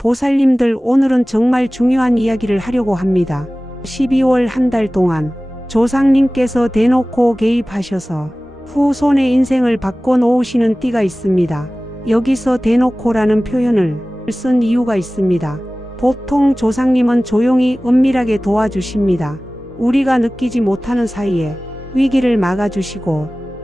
보살님들 오늘은 정말 중요한 이야기를 하려고 합니다. 12월 한 달 동안 조상님께서 대놓고 개입하셔서 후손의 인생을 바꿔놓으시는 띠가 있습니다. 여기서 대놓고라는 표현을 쓴 이유가 있습니다. 보통 조상님은 조용히 은밀하게 도와주십니다. 우리가 느끼지 못하는 사이에 위기를 막아주시고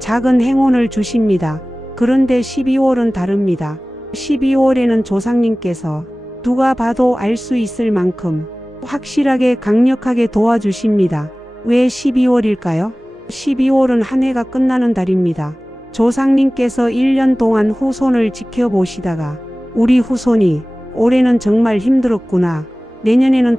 작은 행운을 주십니다. 그런데 12월은 다릅니다. 12월에는 조상님께서 누가 봐도 알 수 있을 만큼 확실하게 강력하게 도와주십니다. 왜 12월일까요? 12월은 한 해가 끝나는 달입니다. 조상님께서 1년 동안 후손을 지켜보시다가 우리 후손이 올해는 정말 힘들었구나. 내년에는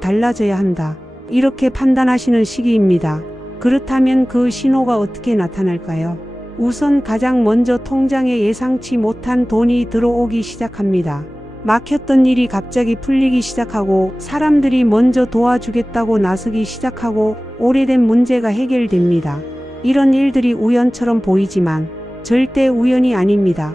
달라져야 한다. 이렇게 판단하시는 시기입니다. 그렇다면 그 신호가 어떻게 나타날까요? 우선 가장 먼저 통장에 예상치 못한 돈이 들어오기 시작합니다. 막혔던 일이 갑자기 풀리기 시작하고 사람들이 먼저 도와주겠다고 나서기 시작하고 오래된 문제가 해결됩니다. 이런 일들이 우연처럼 보이지만 절대 우연이 아닙니다.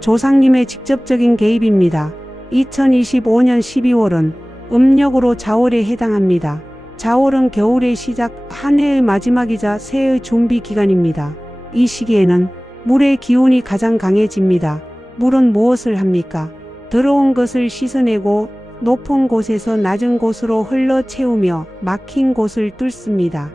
조상님의 직접적인 개입입니다. 2025년 12월은 음력으로 자월에 해당합니다. 자월은 겨울의 시작, 한 해의 마지막이자 새해의 준비 기간입니다. 이 시기에는 물의 기운이 가장 강해집니다. 물은 무엇을 합니까? 더러운 것을 씻어내고 높은 곳에서 낮은 곳으로 흘러 채우며 막힌 곳을 뚫습니다.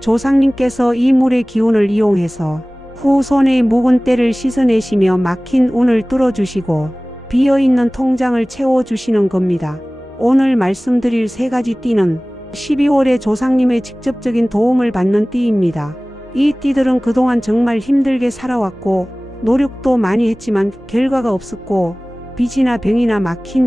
조상님께서 이 물의 기운을 이용해서 후손의 묵은 때를 씻어내시며 막힌 운을 뚫어주시고 비어있는 통장을 채워주시는 겁니다. 오늘 말씀드릴 세 가지 띠는 12월에 조상님의 직접적인 도움을 받는 띠입니다. 이 띠들은 그동안 정말 힘들게 살아왔고 노력도 많이 했지만 결과가 없었고 빚이나 병이나 막힌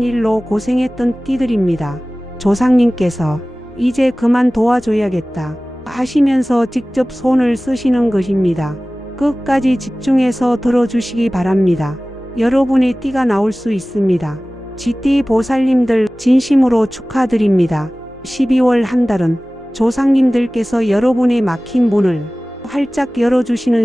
일로 고생했던 띠들입니다. 조상님께서 이제 그만 도와줘야겠다 하시면서 직접 손을 쓰시는 것입니다. 끝까지 집중해서 들어주시기 바랍니다. 여러분의 띠가 나올 수 있습니다. 쥐띠 보살님들 진심으로 축하드립니다. 12월 한 달은 조상님들께서 여러분의 막힌 문을 활짝 열어주시는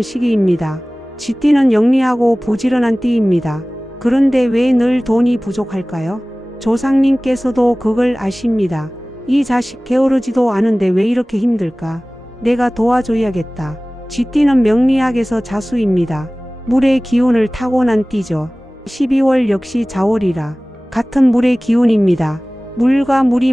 시기입니다. 쥐띠는 영리하고 부지런한 띠입니다. 그런데 왜 늘 돈이 부족할까요? 조상님께서도 그걸 아십니다. 이 자식 게으르지도 않은데 왜 이렇게 힘들까? 내가 도와줘야겠다. 쥐띠는 명리학에서 자수입니다. 물의 기운을 타고난 띠죠. 12월 역시 자월이라 같은 물의 기운입니다. 물과 물이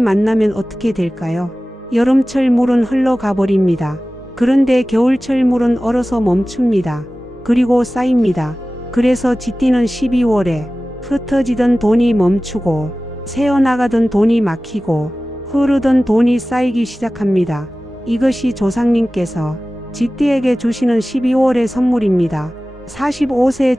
만나면 어떻게 될까요? 여름철 물은 흘러가 버립니다. 그런데 겨울철 물은 얼어서 멈춥니다. 그리고 쌓입니다. 그래서 쥐띠는 12월에 흩어지던 돈이 멈추고 새어나가던 돈이 막히고 흐르던 돈이 쌓이기 시작합니다. 이것이 조상님께서 쥐띠에게 주시는 12월의 선물입니다. 45세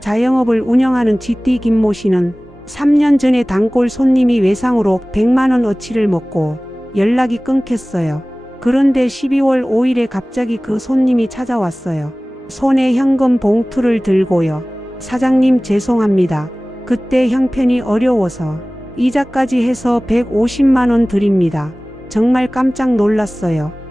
자영업을 운영하는 쥐띠 김모 씨는 3년 전에 단골 손님이 외상으로 100만원 어치를 먹고 연락이 끊겼어요. 그런데 12월 5일에 갑자기 그 손님이 찾아왔어요. 손에 현금 봉투를 들고요. 사장님 죄송합니다. 그때 형편이 어려워서 이자까지 해서 150만원 드립니다. 정말 깜짝 놀랐어요.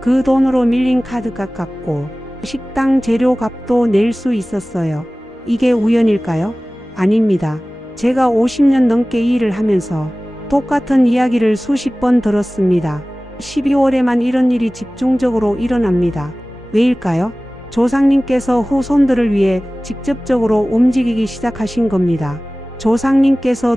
그 돈으로 밀린 카드값 갚고 식당 재료 값도 낼 수 있었어요. 이게 우연일까요? 아닙니다. 제가 50년 넘게 일을 하면서 똑같은 이야기를 수십 번 들었습니다. 12월에만 이런 일이 집중적으로 일어납니다. 왜일까요? 조상님께서 후손들을 위해 직접적으로 움직이기 시작하신 겁니다. 조상님께서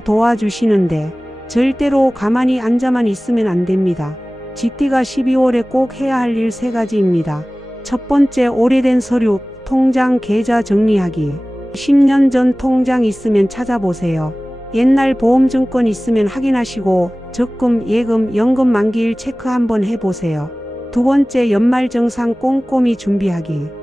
도와주시는데 절대로 가만히 앉아만 있으면 안 됩니다. GT가 12월에 꼭 해야 할 일 세 가지입니다. 첫 번째 오래된 서류, 통장 계좌 정리하기. 10년 전 통장 있으면 찾아보세요. 옛날 보험증권 있으면 확인하시고 적금, 예금, 연금 만기일 체크 한번 해보세요. 두 번째 연말정산 꼼꼼히 준비하기.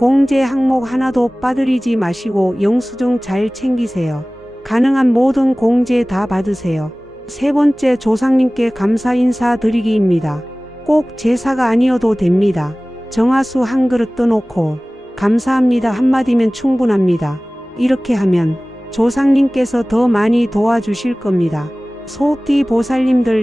공제 항목 하나도 빠뜨리지 마시고 영수증 잘 챙기세요. 가능한 모든 공제 다 받으세요. 세 번째 조상님께 감사 인사 드리기입니다. 꼭 제사가 아니어도 됩니다. 정화수 한 그릇 떠놓고 감사합니다 한마디면 충분합니다. 이렇게 하면 조상님께서 더 많이 도와주실 겁니다. 소띠 보살님들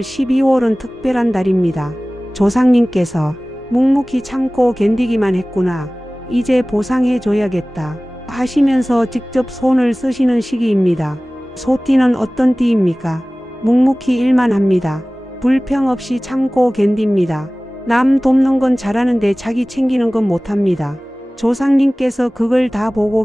12월은 특별한 달입니다. 조상님께서 묵묵히 참고 견디기만 했구나. 이제 보상해 줘야겠다. 하시면서 직접 손을 쓰시는 시기입니다. 소띠는 어떤 띠입니까? 묵묵히 일만 합니다. 불평 없이 참고 견딥니다. 남 돕는 건 잘하는데 자기 챙기는 건 못합니다. 조상님께서 그걸 다 보고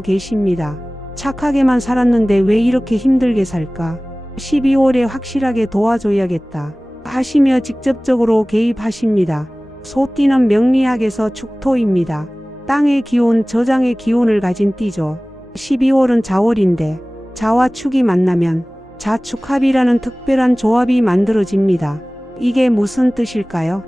계십니다. 착하게만 살았는데 왜 이렇게 힘들게 살까? 12월에 확실하게 도와줘야겠다. 하시며 직접적으로 개입하십니다. 소띠는 명리학에서 축토입니다. 땅의 기운, 저장의 기운을 가진 띠죠. 12월은 자월인데 자와 축이 만나면 자축합이라는 특별한 조합이 만들어집니다. 이게 무슨 뜻일까요?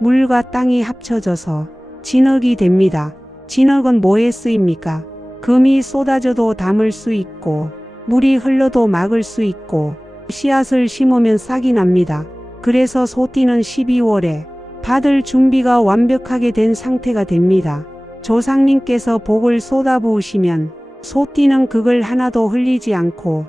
물과 땅이 합쳐져서 진흙이 됩니다. 진흙은 뭐에 쓰입니까? 금이 쏟아져도 담을 수 있고 물이 흘러도 막을 수 있고 씨앗을 심으면 싹이 납니다. 그래서 소띠는 12월에 받을 준비가 완벽하게 된 상태가 됩니다. 조상님께서 복을 쏟아부으시면 소띠는 그걸 하나도 흘리지 않고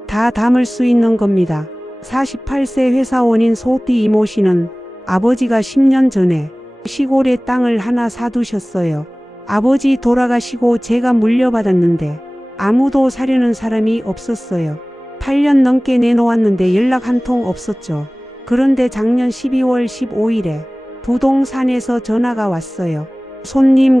다 담을 수 있는 겁니다. 48세 회사원인 소띠 이모 씨는 아버지가 10년 전에 시골에 땅을 하나 사두셨어요. 아버지 돌아가시고 제가 물려받았는데 아무도 사려는 사람이 없었어요. 8년 넘게 내놓았는데 연락 한 통 없었죠. 그런데 작년 12월 15일에 부동산에서 전화가 왔어요. 손님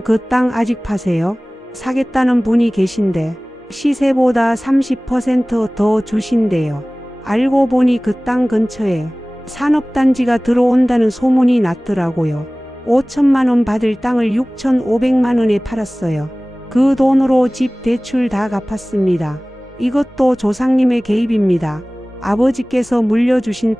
그 땅 아직 파세요? 사겠다는 분이 계신데 시세보다 30%더 주신대요. 알고 보니 그 땅 근처에 산업단지가 들어온다는 소문이 났더라고요. 5천만 원 받을 땅을 6,500만 원에 팔았어요. 그 돈으로 집 대출 다 갚았습니다. 이것도 조상님의 개입입니다. 아버지께서 물려주신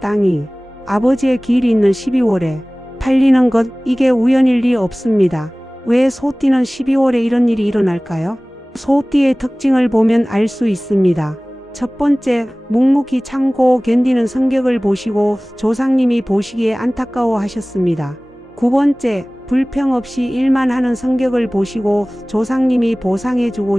땅이 아버지의 길이 있는 12월에 팔리는 것 이게 우연일 리 없습니다. 왜 소띠는 12월에 이런 일이 일어날까요? 소띠의 특징을 보면 알 수 있습니다. 첫 번째, 묵묵히 참고 견디는 성격을 보시고 조상님이 보시기에 안타까워 하셨습니다. 두 번째, 불평 없이 일만 하는 성격을 보시고 조상님이 보상해주고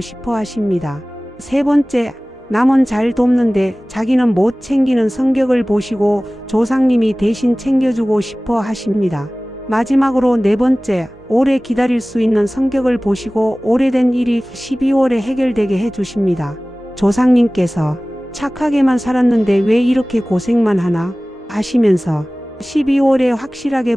싶어 하십니다. 세 번째, 남은 잘 돕는데 자기는 못 챙기는 성격을 보시고 조상님이 대신 챙겨주고 싶어 하십니다. 마지막으로 네 번째, 오래 기다릴 수 있는 성격을 보시고 오래된 일이 12월에 해결되게 해주십니다. 조상님께서 착하게만 살았는데 왜 이렇게 고생만 하나 하시면서 12월에 확실하게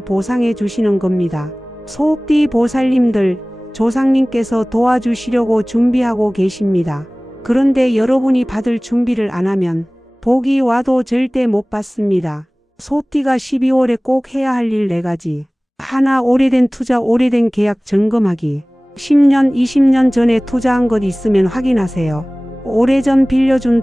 보상해 주시는 겁니다. 소띠 보살님들 조상님께서 도와주시려고 준비하고 계십니다. 그런데 여러분이 받을 준비를 안 하면 복이 와도 절대 못 받습니다. 소띠가 12월에 꼭 해야 할일네 가지. 하나 오래된 투자 오래된 계약 점검하기. 10년 20년 전에 투자한 것 있으면 확인하세요. 오래전 빌려준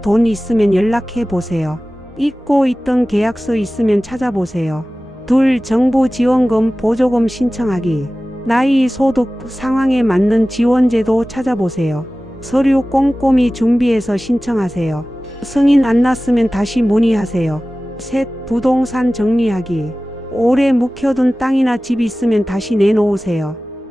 돈 있으면 연락해 보세요. 잊고 있던 계약서 있으면 찾아보세요. 둘, 정부 지원금 보조금 신청하기. 나이, 소득, 상황에 맞는 지원제도 찾아보세요. 서류 꼼꼼히 준비해서 신청하세요. 승인 안 났으면 다시 문의하세요. 셋, 부동산 정리하기. 오래 묵혀둔 땅이나 집 있으면 다시 내놓으세요.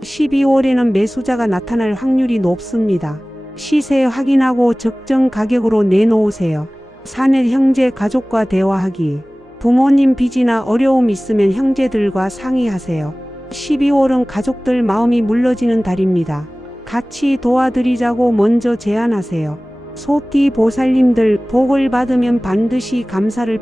12월에는 매수자가 나타날 확률이 높습니다. 시세 확인하고 적정 가격으로 내놓으세요. 사내 형제 가족과 대화하기. 부모님 빚이나 어려움 있으면 형제들과 상의하세요. 12월은 가족들 마음이 물러지는 달입니다. 같이 도와드리자고 먼저 제안하세요. 소띠 보살님들 복을 받으면 반드시 감사를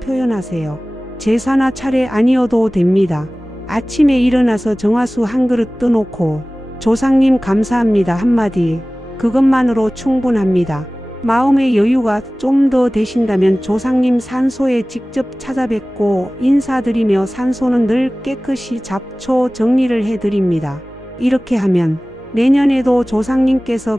표현하세요. 제사나 차례 아니어도 됩니다. 아침에 일어나서 정화수 한 그릇 떠놓고 조상님 감사합니다 한마디 그것만으로 충분합니다. 마음의 여유가 좀 더 되신다면 조상님 산소에 직접 찾아뵙고 인사드리며 산소는 늘 깨끗이 잡초 정리를 해드립니다. 이렇게 하면 내년에도 조상님께서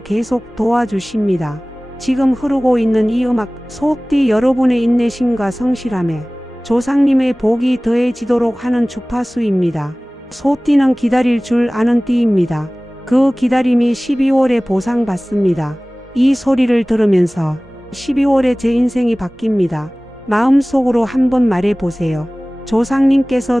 계속 도와주십니다. 지금 흐르고 있는 이 음악 소띠 여러분의 인내심과 성실함에 조상님의 복이 더해지도록 하는 주파수입니다. 소띠는 기다릴 줄 아는 띠입니다. 그 기다림이 12월에 보상받습니다. 이 소리를 들으면서 12월에 제 인생이 바뀝니다. 마음속으로 한번 말해 보세요. 조상님께서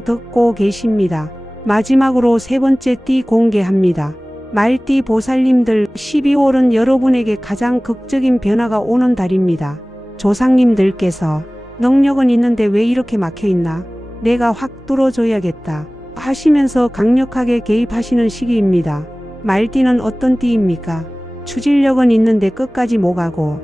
듣고 계십니다. 마지막으로 세 번째 띠 공개합니다. 말띠 보살님들 12월은 여러분에게 가장 극적인 변화가 오는 달입니다. 조상님들께서 능력은 있는데 왜 이렇게 막혀 있나? 내가 확 뚫어줘야겠다. 하시면서 강력하게 개입하시는 시기입니다. 말띠는 어떤 띠입니까? 추진력은 있는데 끝까지 못 가고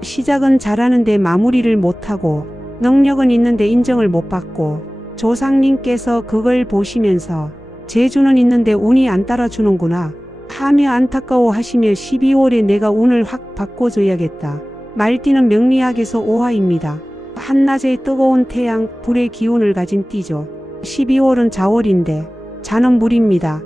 시작은 잘하는데 마무리를 못하고 능력은 있는데 인정을 못 받고 조상님께서 그걸 보시면서 재주는 있는데 운이 안 따라주는구나 하며 안타까워 하시며 12월에 내가 운을 확 바꿔줘야겠다. 말띠는 명리학에서 오화입니다. 한낮의 뜨거운 태양, 불의 기운을 가진 띠죠. 12월은 자월인데 자는 물입니다.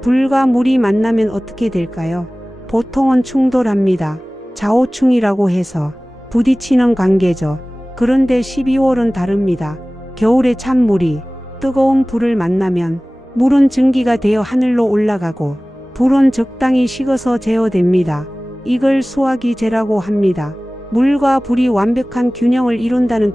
불과 물이 만나면 어떻게 될까요? 보통은 충돌합니다. 자오충이라고 해서 부딪히는 관계죠. 그런데 12월은 다릅니다. 겨울에 찬 물이 뜨거운 불을 만나면 물은 증기가 되어 하늘로 올라가고 불은 적당히 식어서 제어됩니다. 이걸 수화기제라고 합니다. 물과 불이 완벽한 균형을 이룬다는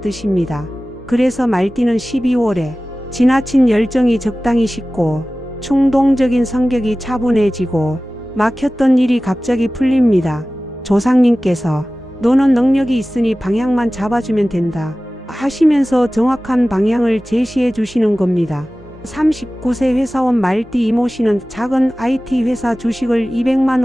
뜻입니다. 그래서 말띠는 12월에 지나친 열정이 적당히 식고 충동적인 성격이 차분해지고 막혔던 일이 갑자기 풀립니다. 조상님께서 너는 능력이 있으니 방향만 잡아주면 된다 하시면서 정확한 방향을 제시해 주시는 겁니다. 39세 회사원 말띠 이모 씨는 작은 IT 회사 주식을 200만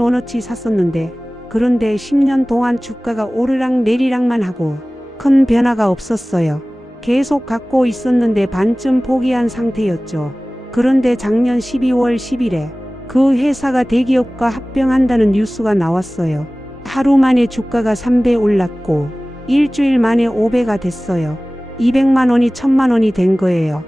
원어치 샀었는데 그런데 10년 동안 주가가 오르락 내리락만 하고 큰 변화가 없었어요. 계속 갖고 있었는데 반쯤 포기한 상태였죠. 그런데 작년 12월 10일에 그 회사가 대기업과 합병한다는 뉴스가 나왔어요. 하루 만에 주가가 3배 올랐고 일주일 만에 5배가 됐어요. 200만 원이 1000만 원이 된 거예요.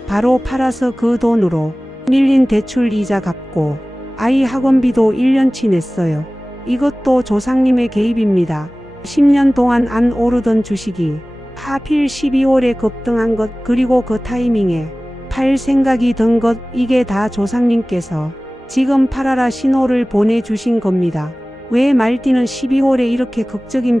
바로 팔아서 그 돈으로 밀린 대출 이자 갚고 아이 학원비도 1년치 냈어요. 이것도 조상님의 개입입니다. 10년 동안 안 오르던 주식이 하필 12월에 급등한 것 그리고 그 타이밍에 팔 생각이 든 것 이게 다 조상님께서 지금 팔아라 신호를 보내주신 겁니다. 왜 말띠는 12월에 이렇게 극적인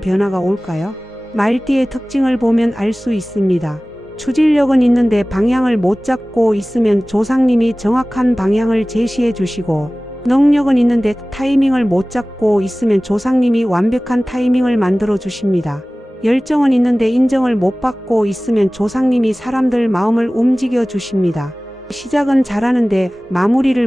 변화가 올까요? 말띠의 특징을 보면 알 수 있습니다. 추진력은 있는데 방향을 못 잡고 있으면 조상님이 정확한 방향을 제시해 주시고 능력은 있는데 타이밍을 못 잡고 있으면 조상님이 완벽한 타이밍을 만들어 주십니다. 열정은 있는데 인정을 못 받고 있으면 조상님이 사람들 마음을 움직여 주십니다. 시작은 잘하는데 마무리를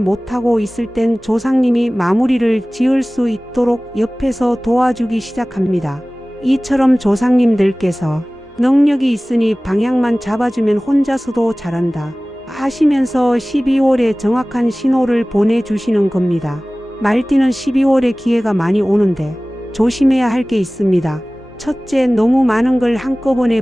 못하고 있을 땐 조상님이 마무리를 지을 수 있도록 옆에서 도와주기 시작합니다. 이처럼 조상님들께서 능력이 있으니 방향만 잡아주면 혼자서도 잘한다. 하시면서 12월에 정확한 신호를 보내주시는 겁니다. 말띠는 12월에 기회가 많이 오는데 조심해야 할 게 있습니다. 첫째, 너무 많은 걸 한꺼번에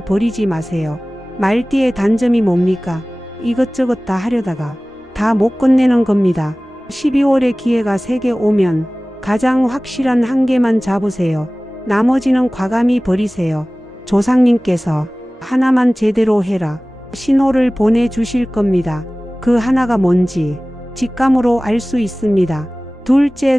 버리지 마세요. 말띠의 단점이 뭡니까? 이것저것 다 하려다가 다 못 끝내는 겁니다. 12월에 기회가 3개 오면 가장 확실한 한 개만 잡으세요. 나머지는 과감히 버리세요. 조상님께서 하나만 제대로 해라. 신호를 보내주실 겁니다. 그 하나가 뭔지 직감으로 알 수 있습니다. 둘째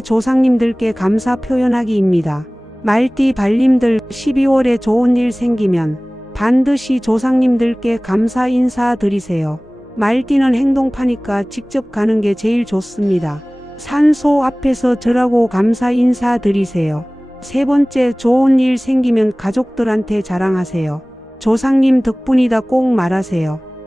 조상님들께 감사 표현하기입니다. 말띠 발님들 12월에 좋은 일 생기면 반드시 조상님들께 감사 인사 드리세요. 말띠는 행동파니까 직접 가는 게 제일 좋습니다. 산소 앞에서 절하고 감사 인사 드리세요. 세 번째 좋은 일 생기면 가족들한테 자랑하세요. 조상님 덕분이다 꼭 말하세요.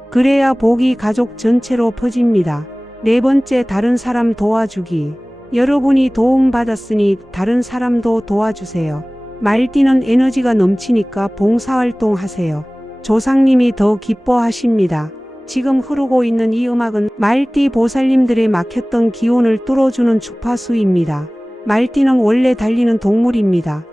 그래야 복이 가족 전체로 퍼집니다. 네 번째 다른 사람 도와주기. 여러분이 도움받았으니 다른 사람도 도와주세요. 말띠는 에너지가 넘치니까 봉사활동 하세요. 조상님이 더 기뻐하십니다. 지금 흐르고 있는 이 음악은 말띠 보살님들의 막혔던 기운을 뚫어주는 주파수입니다. 말띠는 원래 달리는 동물입니다.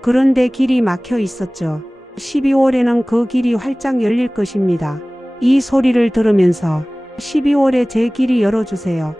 그런데 길이 막혀 있었죠. 12월에는 그 길이 활짝 열릴 것입니다. 이 소리를 들으면서 12월에 제 길이 열어주세요.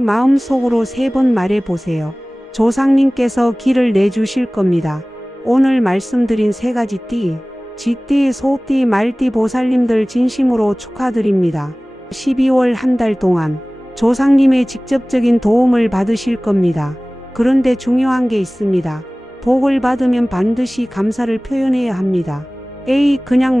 마음속으로 세 번 말해 보세요. 조상님께서 길을 내주실 겁니다. 오늘 말씀드린 세 가지 띠, 쥐띠, 소띠, 말띠 보살님들 진심으로 축하드립니다. 12월 한 달 동안 조상님의 직접적인 도움을 받으실 겁니다. 그런데 중요한 게 있습니다. 복을 받으면 반드시 감사를 표현해야 합니다. 에이, 그냥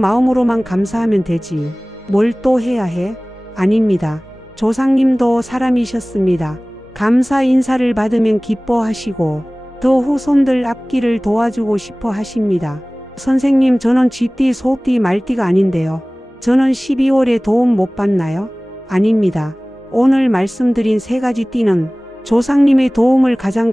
마음으로만 감사하면 되지. 뭘 또 해야 해? 아닙니다. 조상님도 사람이셨습니다. 감사 인사를 받으면 기뻐하시고 더 후손들 앞길을 도와주고 싶어 하십니다. 선생님, 저는 쥐띠, 소띠, 말띠가 아닌데요. 저는 12월에 도움 못 받나요? 아닙니다. 오늘 말씀드린 세 가지 띠는 조상님의 도움을 가장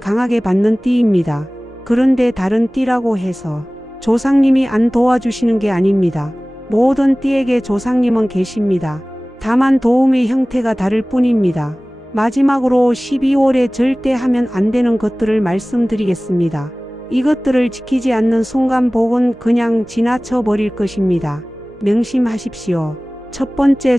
강하게 받는 띠입니다. 그런데 다른 띠라고 해서 조상님이 안 도와주시는 게 아닙니다. 모든 띠에게 조상님은 계십니다. 다만 도움의 형태가 다를 뿐입니다. 마지막으로 12월에 절대 하면 안 되는 것들을 말씀드리겠습니다. 이것들을 지키지 않는 순간 복은 그냥 지나쳐 버릴 것입니다. 명심하십시오. 첫 번째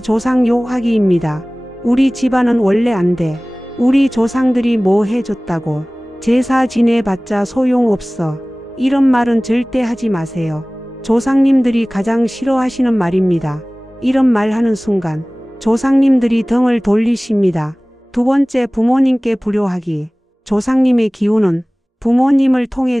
조상 욕하기입니다. 우리 집안은 원래 안 돼. 우리 조상들이 뭐 해줬다고. 제사 지내봤자 소용없어. 이런 말은 절대 하지 마세요. 조상님들이 가장 싫어하시는 말입니다. 이런 말 하는 순간 조상님들이 등을 돌리십니다. 두 번째 부모님께 불효하기. 조상님의 기운은 부모님을 통해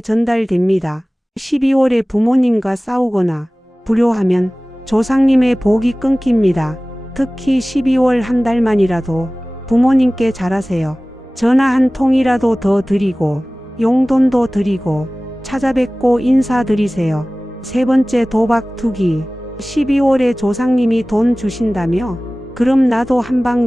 전달됩니다. 12월에 부모님과 싸우거나 불효하면 조상님의 복이 끊깁니다. 특히 12월 한 달만이라도 부모님께 잘하세요. 전화 한 통이라도 더 드리고 용돈도 드리고 찾아뵙고 인사드리세요. 세 번째 도박 투기. 12월에 조상님이 돈 주신다며? 그럼 나도 한방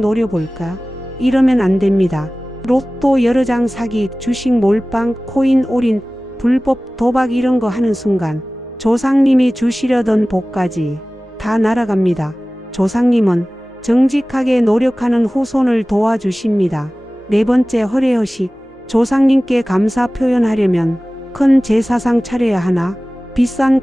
노려볼까? 이러면 안 됩니다. 로또 여러 장 사기, 주식 몰빵, 코인 올인, 불법 도박 이런 거 하는 순간 조상님이 주시려던 복까지 다 날아갑니다. 조상님은 정직하게 노력하는 후손을 도와주십니다. 네 번째 허례허식. 조상님께 감사 표현하려면 큰 제사상 차려야 하나? 비싼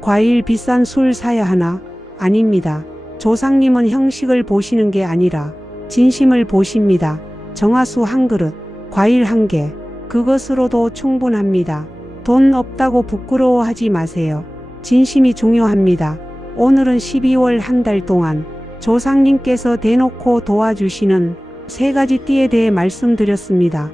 과일, 비싼 술 사야 하나? 아닙니다. 조상님은 형식을 보시는 게 아니라 진심을 보십니다. 정화수 한 그릇, 과일 한 개, 그것으로도 충분합니다. 돈 없다고 부끄러워하지 마세요. 진심이 중요합니다. 오늘은 12월 한 달 동안 조상님께서 대놓고 도와주시는 세 가지 띠에 대해 말씀드렸습니다.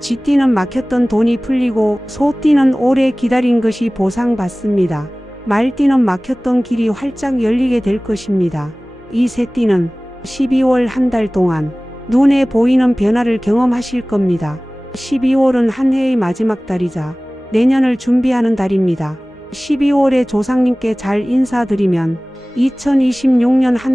쥐띠는 막혔던 돈이 풀리고 소띠는 오래 기다린 것이 보상받습니다. 말띠는 막혔던 길이 활짝 열리게 될 것입니다. 이 세 띠는 12월 한 달 동안 눈에 보이는 변화를 경험하실 겁니다. 12월은 한 해의 마지막 달이자 내년을 준비하는 달입니다. 12월에 조상님께 잘 인사드리면 2026년 한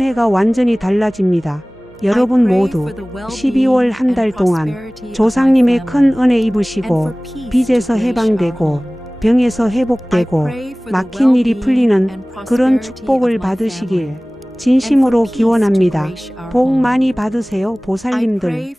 해가 완전히 달라집니다. 여러분 모두 12월 한 달 동안 조상님의 큰 은혜 입으시고 빚에서 해방되고 병에서 회복되고 막힌 일이 풀리는 그런 축복을 받으시길 진심으로 기원합니다. 복 많이 받으세요, 보살님들.